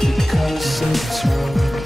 because it's wrong.